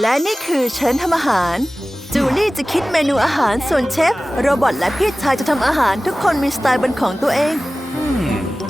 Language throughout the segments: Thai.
และนี่คือเชิญทำอาหาร จูลี่จะคิดเมนูอาหารส่วนเชฟ โรบอทและพี่ชายจะทำอาหารทุกคนมีสไตล์เป็นของตัวเอง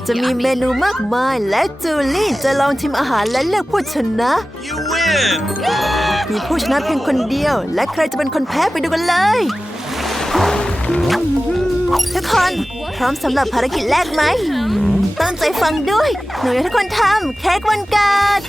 จะมีเมนูมากมายและจูลี่จะลองชิมอาหารและเลือกผู้ชนะ You win! มีผู้ชนะเพียงคนเดียว และใครจะเป็นคนแพ้ไปดูกันเลยทุกคนพร้อมสำหรับภารกิจแรกไหมตั้งใจฟังด้วย หนูอยากให้ทุกคนทำเค้กวันเกิด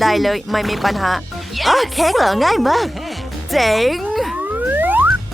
ได้เลยไม่มีปัญหาอ๋อเค้กเหรอง่ายมาก เจ๋ง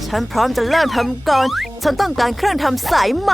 ฉันพร้อมจะเริ่มทำก่อน ฉันต้องการเครื่องทำสายไหม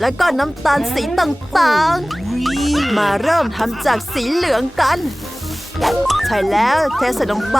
และก็น้ำตาลสีต่างๆ มาเริ่มทำจากสีเหลืองกัน ใช่แล้วเทใส่ลงไป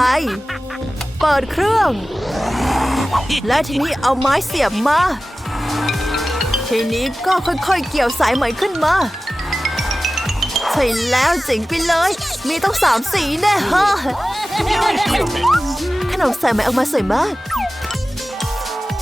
เปิดเครื่อง และทีนี้เอาไม้เสียบมา ทีนี้ก็ค่อยๆ เกี่ยวสายไหมขึ้นมา ใช่แล้วเจ๋งไปเลย มีต้องสามสีแน่ฮะขนมสายไหมออกมาสวยมาก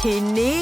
ทีนี้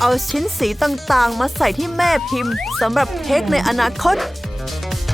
เอาชิ้นสีต่างๆ มาใส่ที่แม่พิมพ์สำหรับเค้กในอนาคต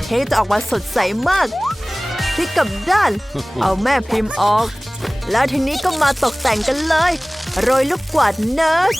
เค้กจะออกมาสดใสมากพลิกกลับด้าน เอาแม่พิมพ์ออก แล้วทีนี้ก็มาตกแต่งกันเลย โรยลูกกวาดเนิร์ส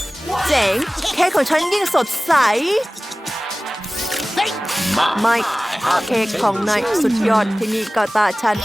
เจ๋งเค้กของฉันยิ่งสดใสไม่ เค้กของนายสุดยอดที่นี่ก็ตาฉัน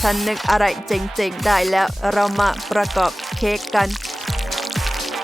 ฉันนึกอะไรเจ๋งๆได้แล้วเรามาประกอบเค้กกัน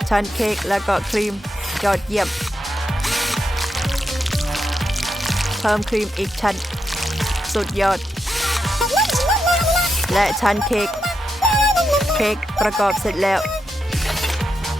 ชั้นเค้กแล้วก็ครีมยอดเยี่ยม เพิ่มครีมอีกชั้น สุดยอด และชั้นเค้กเค้กประกอบเสร็จแล้ว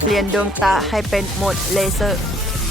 เปลี่ยนดวงตาให้เป็นโหมดเลเซอร์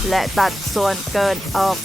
และตัดส่วนเกินออก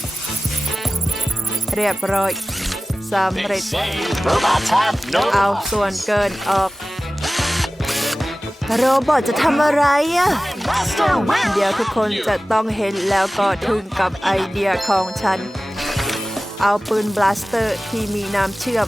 เรียบร้อยสำเร็จ Say robots have no เอาส่วนเกินออก โรบอทจะทำอะไรอะ master will เดี๋ยวทุกคนจะต้องเห็นแล้วก็ทึ่งกับไอเดียของฉัน เอาปืนบลัสเตอร์ที่มีน้ำเชื่อม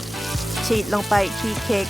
ฉีดลงไปที่เค้ก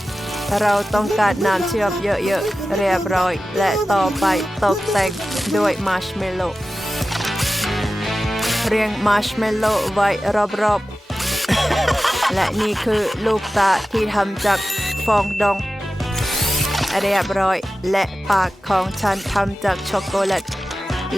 เราต้องการน้ำเชื่อมเยอะๆ เรียบร้อย และต่อไปตกแต่งด้วยมาร์ชเมลโล่ เรียงมาร์ชเมลโล่ไว้รอบๆ และนี่คือลูกตาที่ทำจากฟองดอง เรียบร้อย และปากของฉันทำจากช็อกโกแลต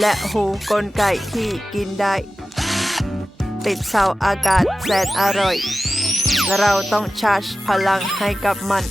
และหูกลไก่ที่กินได้ ติดเสาอากาศแสนอร่อย เราต้องชาร์จพลังให้กับมัน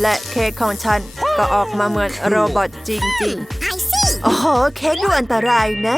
และเค้กของฉันก็ออกมาเหมือนโรบอทจริงๆ โอ้โห เค้กดูอันตรายนะ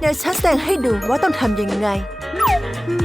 เดี๋ยวฉันแสดงให้ดูว่าต้องทำยังไง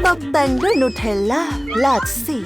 ตกแต่งด้วยนูเทลล่าหลากสี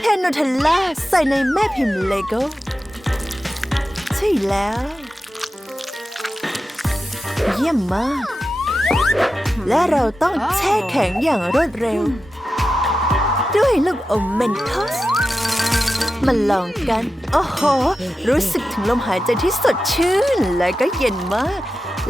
เทนูเทลล่าใส่ในแม่พิมพ์เลโก้ใช่แล้ว เยี่ยมมาก และเราต้องแช่แข็งอย่างรวดเร็ว ด้วยลูกอมเมนทอสมาลองกัน โอ้โห รู้สึกถึงลมหายใจที่สดชื่น และก็เย็นมาก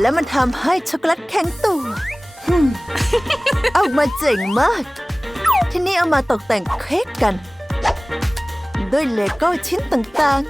และมันทำให้ช็อกโกแลตแข็งตัวอืมออกมาเจ๋งมาก ทีนี้เอามาตกแต่งเค้กกัน ด้วยเลโก้ชิ้นต่าง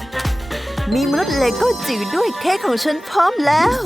ๆ มีมนุษย์เลโก้จิ๋วด้วยเค้กของฉันพร้อมแล้ว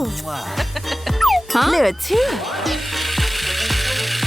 เหลือเชื่อ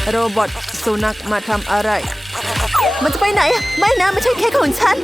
โรบอทสุนัขมาทำอะไร มันจะไปไหนอะไม่นะ ไม่ใช่เค้กของฉัน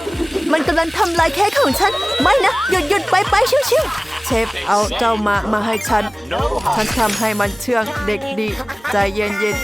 มันกำลังทำลายเค้กของฉัน ไม่นะ หยุดหยุดไปไปชิวชิวเช ฟเอาเจ้ามามาให้ฉัน no ฉันทำให้มันเชื่องเด็กดี ใจเย็นเย็น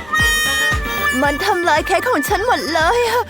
ๆมันทำลายเค้กของฉันหมดเลยอะ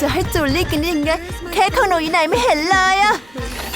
จะให้จูลี่กินยังไงเค้กของหนูอยู่ไหนไม่เห็นเลยอะ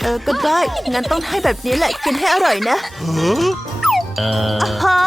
เออก็ได้งั้นต้องให้แบบนี้แหละกินให้อร่อยนะฮะ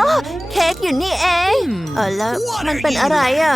เค้กอยู่นี่เองเออแล้วมันเป็นอะไรอะ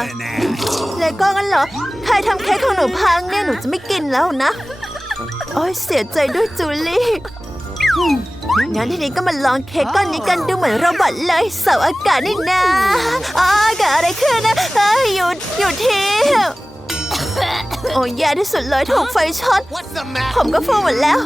เลโก้กันเหรอใครทำเค้กของหนูพังเนี่ยหนูจะไม่กินแล้วนะ โอ้ยเสียใจด้วยจูลี่งั้นทีนี้ก็มาลองเค้กก้อนนี้กันดูเหมือนโรบอทเลยเสาอากาศนี่นะอ้าวเกิดอะไรขึ้นนะเฮ้ยหยุดหยุดทีโอ้ยแย่ที่สุดเลยถูกไฟช็อต What's the matter? ผมก็ฟูหมดแล้ว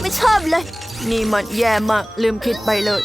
ไม่ชอบเลย นี่มันแย่มากลืมคิดไปเลย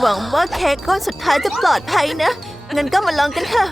หวังว่าเค้กก้อนสุดท้ายจะปลอดภัยนะงั้นก็มาลองกันเถอะ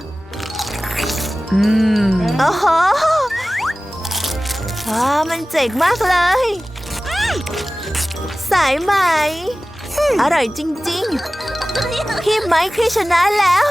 อืมอ๋อ โหว้ามันเจ๋งมากเลย สายไหม อร่อยจริง ๆ พี่ไมค์คือชนะแล้ว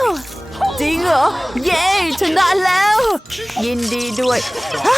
จริงเหรอ เย้ชนะแล้ว ยินดีด้วยฮ่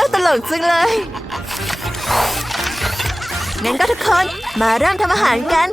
าตลกจังเลยงั้นก็ทุกคนมาเริ่มทำอาหารกัน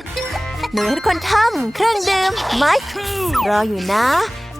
หนูให้ทุกคนทำเครื่องดื่มไมค์รออยู่นะ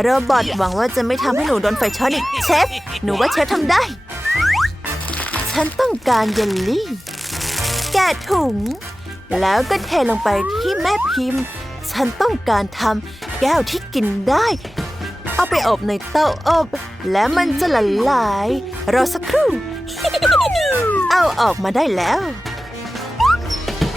โรบอทหวังว่าจะไม่ทำให้หนูโดนไฟช็อตอีกเชฟ หนูว่าเชฟทำได้ ฉันต้องการเยลลี่ แกะถุง แล้วก็เทลงไปที่แม่พิมพ์ ฉันต้องการทำแก้วที่กินได้ เอาไปอบในเตาอบ และมันจะละลาย รอสักครู่ เอาออกมาได้แล้ว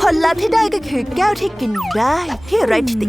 ผลลัพธ์ที่ได้ก็คือแก้วที่กินได้ที่ไร้ที่ติ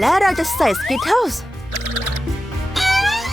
และเราจะใส่สกิทเทิลส์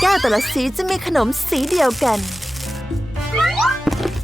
แก้วแต่ละสีจะมีขนมสีเดียวกัน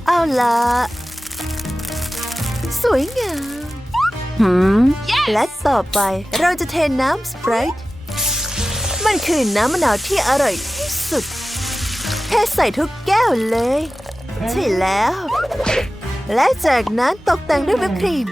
เอาละสวยงามและต่อไปเราจะเทน้ำสไปรท์มันคือน้ำมะนาวที่อร่อยที่สุด เทใส่ทุกแก้วเลย ใช่แล้ว และจากนั้นตกแต่งด้วยวิปครีม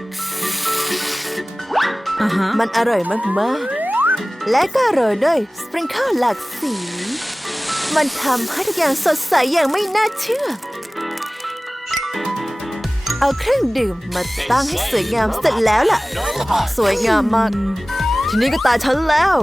มันอร่อยมากๆ และก็โรยด้วยสปริงเกิลหลากสี มันทำให้ทุกอย่างสดใสอย่างไม่น่าเชื่อ เอาเครื่องดื่มมาตั้งให้สวยงามเสร็จแล้วล่ะ สวยงามมาก ทีนี้ก็ตาฉันแล้ว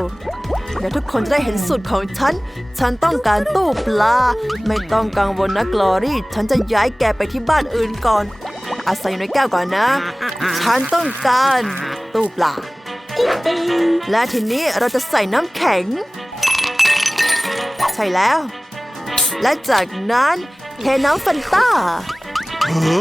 เดี๋ยวทุกคนจะได้เห็นสูตรของฉัน ฉันต้องการตู้ปลา ไม่ต้องกังวลนะกลอรี่ ฉันจะย้ายแกไปที่บ้านอื่นก่อน อาศัยอยู่ในแก้วก่อนนะ ฉันต้องการตู้ปลา และทีนี้เราจะใส่น้ำแข็ง ใช่แล้ว และจากนั้นเทน้ำฟันต้า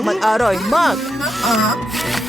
มันอร่อยมาก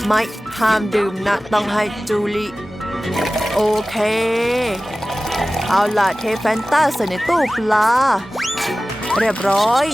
ไม่ห้ามดื่มนะ ต้องให้จูลี่โอเค เอาล่ะเทแฟนต้าใส่ในตู้ปลา เรียบร้อย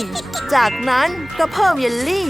จากนั้นก็เพิ่มเยลลี่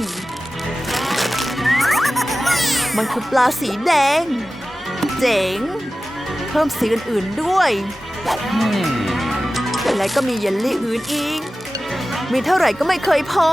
มันคือปลาสีแดง เจ๋ง เพิ่มสีอื่นๆด้วย และก็มีเยลลี่อื่นอีก มีเท่าไหร่ก็ไม่เคยพอ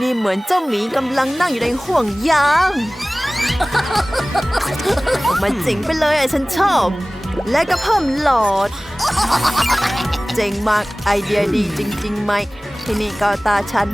นี่เหมือนเจ้าหมีกำลังนั่งอยู่ในห่วงยางมันเจ๋งไปเลยไอะฉันชอบ และก็เพิ่มหลอด เจ๋งมากไอเดียดีจริงๆไหมที่นี้ก็ตาฉัน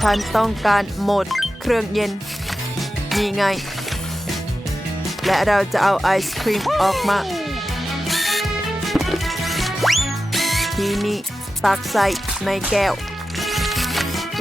ฉันต้องการโหมดเครื่องเย็น นี่ไง และเราจะเอาไอศครีมออกมา ทีนี้ตักใส่ในแก้ว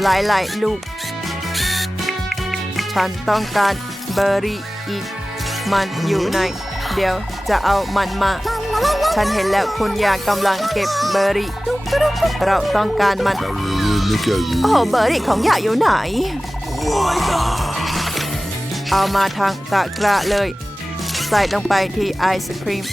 หลายๆลูก ฉันต้องการเบอร์รี่อีก มันอยู่ใน เดี๋ยวจะเอามันมา ฉันเห็นแล้วคุณยายกำลังเก็บเบอร์รี่ เราต้องการมัน โอ้เบอร์รี่ของยายอยู่ไหน เอามาทางตะกร้าเลย ใส่ลงไปที่ไอศครีม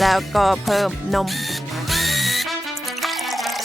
แล้วก็เพิ่มนม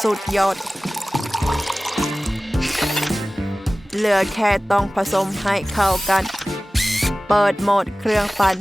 สุดยอด เหลือแค่ต้องผสมให้เข้ากัน เปิดโหมดเครื่องปั่น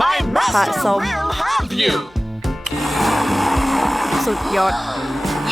My master Som. will have you. สุดยอด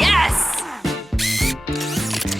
yes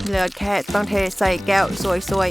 เหลือแค่ต้องเทใส่แก้วสวย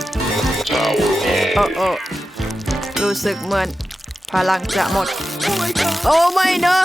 ๆ โอ้โอ้รู้สึกเหมือนพลังจะหมด โอ้ไม่นะ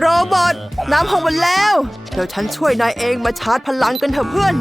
โรบอทน้ำพองหมดแล้ว เดี๋ยวฉันช่วยนายเองมาชาร์จพลังกันเถอะเพื่อน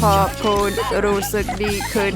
ขอบคุณรู้สึกดีขึ้น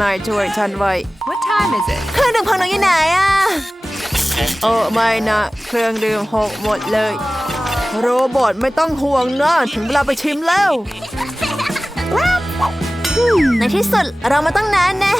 นายช่วยฉันไว้ What time is it? เครื่องดื่มของหนูอยู่ไหนอะโอ้ไม่นะ เครื่องดื่มหกหมดเลย โรบอทไม่ต้องห่วงนะ ถึงเวลาไปชิมแล้วในที่สุดเรามาตั้งนานแน่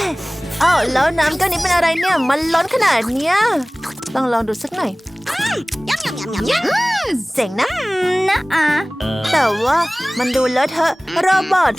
อ้าวแล้วน้ำแก้วนี้เป็นอะไรเนี่ย มันล้นขนาดเนี้ยต้องลองดูสักหน่อยอืมเจ๋งนะนะอะแต่ว่ามันดูเลอะเทอะโรบอท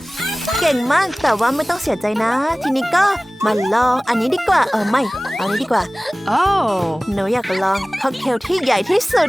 เก่งมากแต่ว่าไม่ต้องเสียใจนะ ทีนี้ก็มาลองอันนี้ดีกว่าเออไม่เอาอันนี้ดีกว่า Oh. หนูอยากลองค็อกเทลที่ใหญ่ที่สุด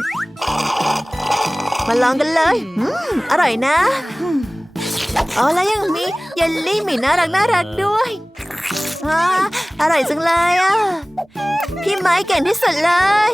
มาลองกันเลยอืมอร่อยนะอืมอ๋อแล้วยังมีเยลลี่หมีน่ารักน่ารักด้วย อาอร่อยจังเลยอะ พี่ไม้เก่งที่สุดเลย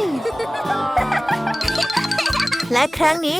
และครั้งนี้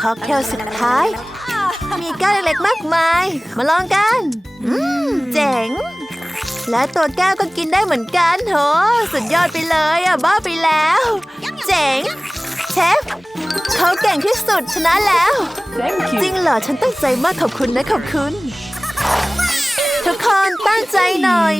ค็อกเทลสุดท้าย มีแก้วเล็กๆมากมาย มาลองกันอืมเจ๋ง และตัวแก้วก็กินได้เหมือนกันโหสุดยอดไปเลยอะ บ้าไปแล้ว เจ๋ง เชฟเขาเก่งที่สุดชนะแล้ว Thank จริงเหรอ ฉันตั้งใจมากขอบคุณนะขอบคุณ ทุกคนตั้งใจหน่อย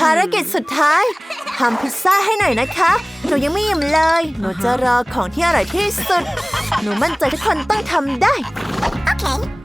ภารกิจสุดท้ายทำพิซซ่าให้หน่อยนะคะ หนูยังไม่อิ่มเลย หนูจะรอของที่อร่อยที่สุด หนูมั่นใจทุกคนต้องทำได้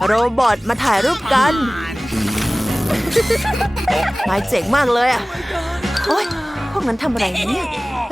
โรบอทมาถ่ายรูปกันนายเจ๋งมากเลยอะ โอ๊ย พวกนั้นทำอะไรเนี่ย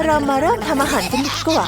เรามาเริ่มทำอาหารกันดีกว่า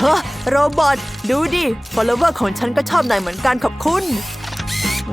เฮ้อโรบอทดูดิ ฟอลโลเวอร์ของฉันก็ชอบนายเหมือนกันขอบคุณ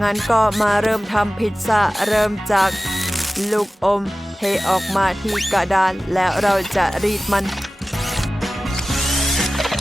งั้นก็มาเริ่มทำพิซซ่าเริ่มจากลูกอมเทออกมาที่กระดานแล้วเราจะรีดมัน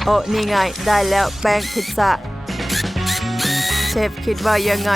โอ้นี่ไงได้แล้วแป้งพิซซ่าเชฟคิดว่ายังไง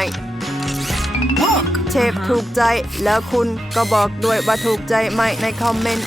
เชฟถูกใจแล้วคุณก็บอกด้วยว่าถูกใจไหมในคอมเมนต์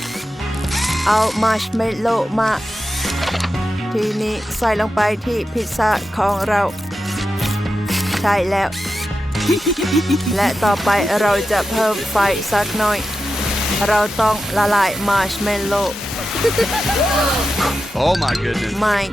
เอามาร์ชเมลโล่มา ทีนี้ใส่ลงไปที่พิซซ่าของเรา ใช่แล้ว และต่อไปเราจะเพิ่มไฟสักหน่อย เราต้องละลายมาร์ชเมลโล่ Oh my goodness. ไมค์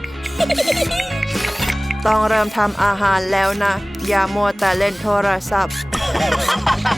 ต้องเริ่มทำอาหารแล้วนะ อย่ามัวแต่เล่นโทรศัพท์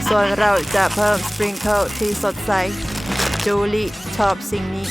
ส่วนเราจะเพิ่มสปริงเกิลที่สดใส จูลี่ชอบสิ่งนี้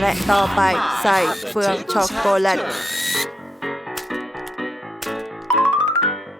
และต่อไปใส่เฟืองช็อกโกแลต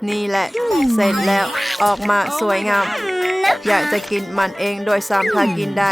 นี่แหละ เสร็จแล้วออกมาสวยงาม อยากจะกินมันเองโดยซ้ำถ้ากินได้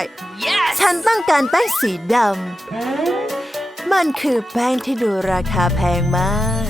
ฉันต้องการแป้งสีดำ มันคือแป้งที่ดูราคาแพงมาก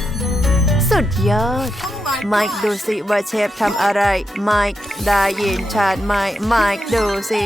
สุดยอด ไมค์ดูสิว่าเชฟทำอะไร ไมค์ได้ยินชัดไหมไมค์ดูสิ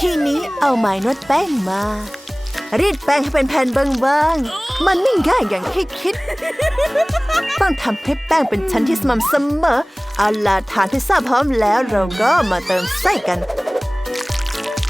ทีนี้เอาไม้นวดแป้งมา รีดแป้งให้เป็นแผ่นบางๆ มันไม่ง่ายอย่างที่คิด ต้องทำให้แป้งเป็นชั้นที่สม่ำเสมอ เอาล่ะทานพิซซ่าพร้อมแล้วเราก็มาเติมไส้กัน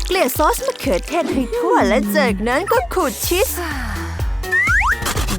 เกลี่ยซอสมะเขือเทศให้ทั่วและจากนั้นก็ขูดชีส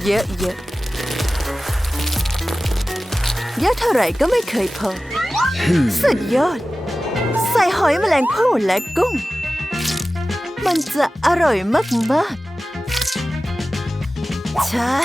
เยอะๆเยอะเท่าไหร่ก็ไม่เคยพอ สุดยอด ใส่หอยแมลงภู่และกุ้ง มันจะอร่อยมากๆ ใช่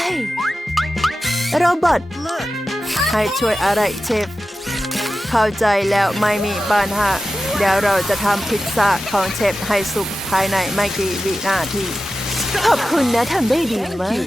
โรบอทให้ช่วยอะไรเชฟ เข้าใจแล้วไม่มีปัญหา เดี๋ยวเราจะทำพิซซ่าของเชฟให้สุกภายในไม่กี่วินาที ขอบคุณนะทำได้ดีมาก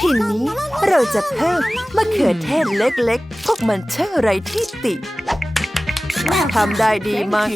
ทีนี้เราจะเพิ่มมะเขือเทศเล็กๆ พวกมันช่างไรที่ติ ทำได้ดีมาก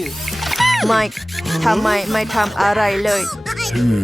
ไมค์ ทำไมไม่ทำอะไรเลย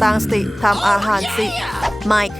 ตั้งสติทำอาหารสิ ไมค์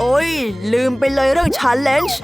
โอ้ย ลืมไปเลยเรื่องชาเลนจ์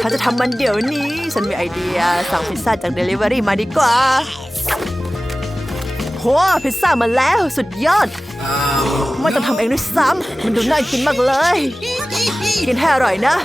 ฉันจะทำมันเดี๋ยวนี้ ฉันมีไอเดีย สั่งพิซซ่าจาก Delivery มาดีกว่าโหพิซซ่ามาแล้วสุดยอด ไม่ต้องทำเองด้วยซ้ำมันดูน่ากินมากเลย กินให้อร่อยนะ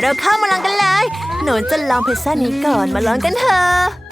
เราเข้ามาลองกันเลย หนูจะลองพิซซ่านี้ก่อนมาลองกันเถอะ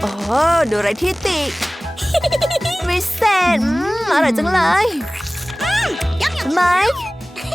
โอ้ดูอะไรที่ติ วิเศษอืมอร่อยจังเลยไมค์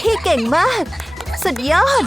พี่เก่งมาก สุดยอด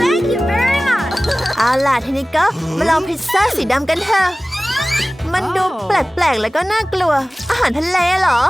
Thank you very much. เอาล่ะทีนี้ก็มาลองพิซซ่าสีดำกันเถอะมันดูแปลกๆ แล้วก็น่ากลัว อาหารทะเลเหรอ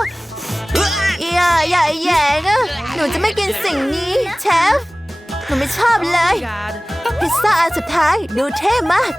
อย่าอย่าแหย่งอะหนูจะไม่กินสิ่งนี้เชฟ หนูไม่ชอบเลย พิซซ่าอันสุดท้ายดูเท่มาก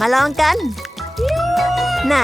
มาลองกัน ไหน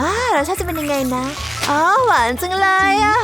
อ่ารสชาติจะเป็นยังไงนะ อ๋อ หวานจังเลยอะ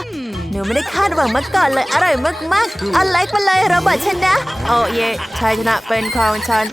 หนูไม่ได้คาดหวังมาก่อนเลย อร่อยมากๆอันไลค์ไปเลยเราบอทชนะ โอ้เย่ชัยชนะเป็นของฉัน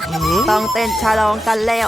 ต้องเต้นฉลองกันแล้ว